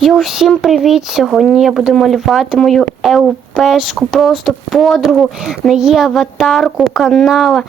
Йо, всім привіт! Сьогодні я буду малювати мою ЛПшку, просто подругу на її аватарку канала.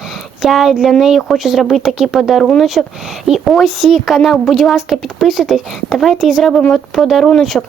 Я для неї хочу зробити такий подаруночок. І ось її канал, будь ласка, підписуйтесь. Давайте їй зробимо подаруночок,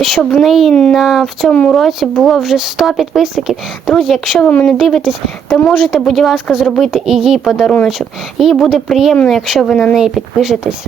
щоб в неї на в цьому році було вже 100 підписників. Друзі, якщо ви мене дивитесь, то можете, будь ласка, зробити і їй подаруночок. Їй буде приємно, якщо ви на неї підпишетесь.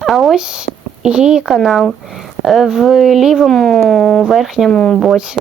А ось її канал е, в лівому верхньому боці.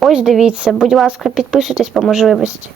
Ось дивіться, будь ласка, підписуйтесь по можливості.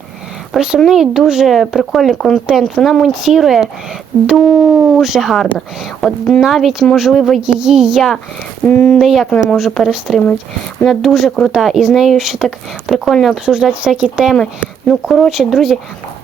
Просто в неї дуже прикольний контент. Вона монтує дуже гарно. От навіть, можливо, її я ніяк не можу перестримати. Вона дуже крута, і з нею ще так прикольно обсуждати всякі теми. Ну, коротше, друзі,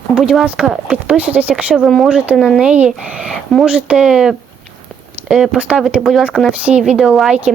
будь ласка, підписуйтесь, якщо ви можете на неї. Можете поставити, будь ласка, на всі відео лайки,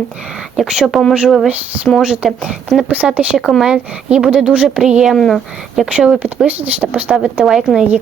якщо по можливості зможете. Та написати ще комент. Їй буде дуже приємно. Якщо ви підписуєтесь, та поставите лайк на її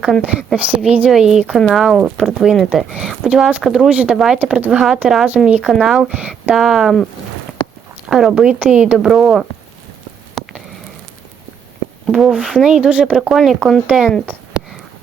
на всі відео її канал продвинете. Будь ласка, друзі, давайте продвигати разом її канал та робити добро. Бо в неї дуже прикольний контент.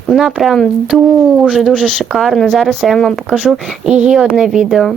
Вона прям дуже-дуже шикарна. Зараз я вам покажу її одне відео.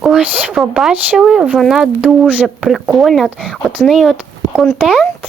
Ось побачили, вона дуже прикольна. От в неї от контент,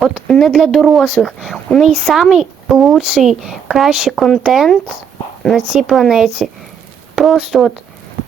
от не для дорослих. У неї лучший, кращий контент на цій планеті. Просто от,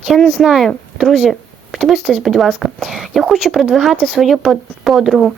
я не знаю, друзі, підписуйтесь, будь ласка. Я хочу продвигати свою подругу.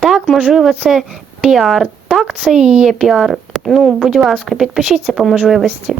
Так, можливо, це піар. Так, це і є піар. Ну, будь ласка, підпишіться по можливості.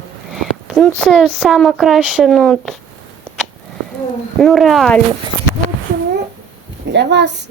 Ну, це саме краще, ну. Ну, реально. Ну, чому для вас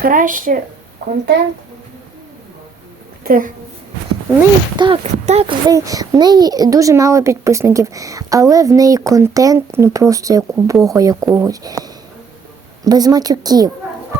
краще контент? В неї так, так, в- неї дуже мало підписників, але в неї контент, ну просто як у Бога якогось. Без матюків.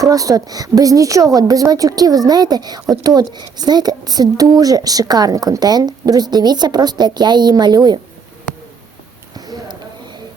Просто от, без нічого, от, без матюків, знаєте, от, от, знаєте, це дуже шикарний контент. Друзі, дивіться просто, як я її малюю.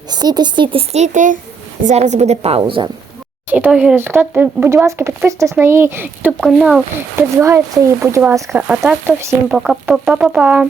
Стійте, стійте, стійте. Зараз буде пауза. Ітоги результат. Будь ласка, підписуйтесь на її YouTube канал, підзвигайте її, будь ласка. А так то всім пока, па-па-па.